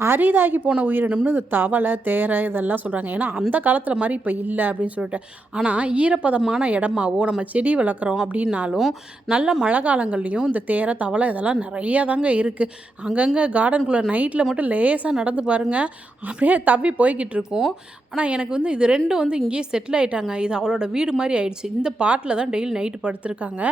அரிதாகி போன உயிரினம்னு இந்த தவளை தேரை இதெல்லாம் சொல்கிறாங்க ஏன்னா அந்த காலத்தில் மாதிரி இப்போ இல்லை அப்படின்னு சொல்லிட்டு. ஆனால் ஈரப்பதமான இடமாவோ நம்ம செடி வளர்க்குறோம் அப்படின்னாலும் நல்ல மழை காலங்கள்லேயும் இந்த தேரை தவளை இதெல்லாம் நிறையா தாங்க இருக்குது அங்கங்கே கார்டனுக்குள்ளே நைட்டில் மட்டும் லேசாக நடந்து பாருங்கள் அப்படியே தப்பி போய்கிட்டு இருக்கும். ஆனால் எனக்கு வந்து இது ரெண்டும் வந்து இங்கேயே செட்டில் ஆகிட்டாங்க இது அவளோட வீடு மாதிரி ஆயிடுச்சு. இந்த பாட்டில் தான் டெய்லி நைட்டு படுத்திருக்காங்க.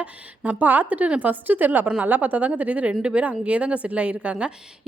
நான் பார்த்துட்டு ஃபஸ்ட்டு தெரியல. அப்புறம் நல்லா பார்த்தா தாங்க தெரியுது. ரெண்டு பேரும் அங்கேயே தாங்க செட்டில் ஆகியிருக்காங்க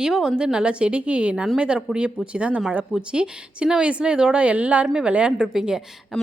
இவன் வந்து நல்லா செடிக்கு நன்மை தரக்கூடிய பூச்சி தான் அந்த மலைப்பூச்சி. சின்ன வயசில் இதோட எல்லாருமே விளையாண்டுருப்பீங்க.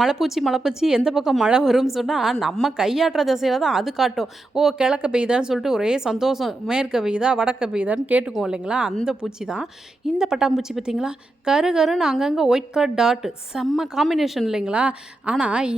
மலைப்பூச்சி மலைப்பூச்சி எந்த பக்கம் மழை வரும்னு சொன்னால் நம்ம கையாட்டுற திசையில் தான் அது காட்டும். ஓ கிழக்க பெய்யுதான்னு சொல்லிட்டு ஒரே சந்தோஷம் மேற்க பெய்யுதா வடக்க பெய்யுதான்னு கேட்டுக்குவோம் இல்லைங்களா? அந்த பூச்சி தான். இந்த பட்டாம்பூச்சி பார்த்தீங்களா? கரு கருன்னு அங்கங்கே ஒயிட் கலர் டாட்டு செம்ம காம்பினேஷன் இல்லைங்களா? ஆனால்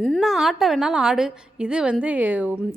என்ன ஆட்டை வேணாலும் ஆடு. இது வந்து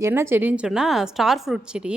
என்ன செடின்னு சொன்னால் ஸ்டார் ஃப்ரூட் செடி.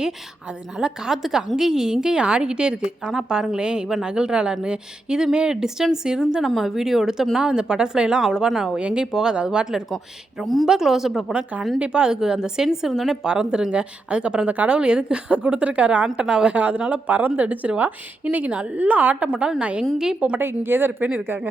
அது நல்லா காற்றுக்கு அங்கேயும் இங்கேயும் ஆடிக்கிட்டே இருக்குது ஆனால் பாருங்களேன் இவன் நகல்றாளான்னு. இதுமே டிஸ்டன்ஸ் இருந்து நம்ம வீடியோ எடுத்தோம்னா அந்த பட்டர்ஃப்ளைலாம் அவ்வளோவா நான் எங்கேயும் போகாது. அது பாட்டில் இருக்கும். ரொம்ப க்ளோஸ்அப்பில் போனால் கண்டிப்பாக அதுக்கு அந்த சென்ஸ் இருந்தோடனே பறந்துருங்க. அதுக்கப்புறம் அந்த கடவுள் எதுக்கு கொடுத்துருக்காரு ஆண்டனாவை? அதனால் பறந்து அடிச்சிருவா. இன்றைக்கி நல்லா ஆட்ட மாட்டாலும் நான் எங்கேயும் போக மாட்டேன் இங்கேயே தான் இருப்பேன்னு இருக்காங்க.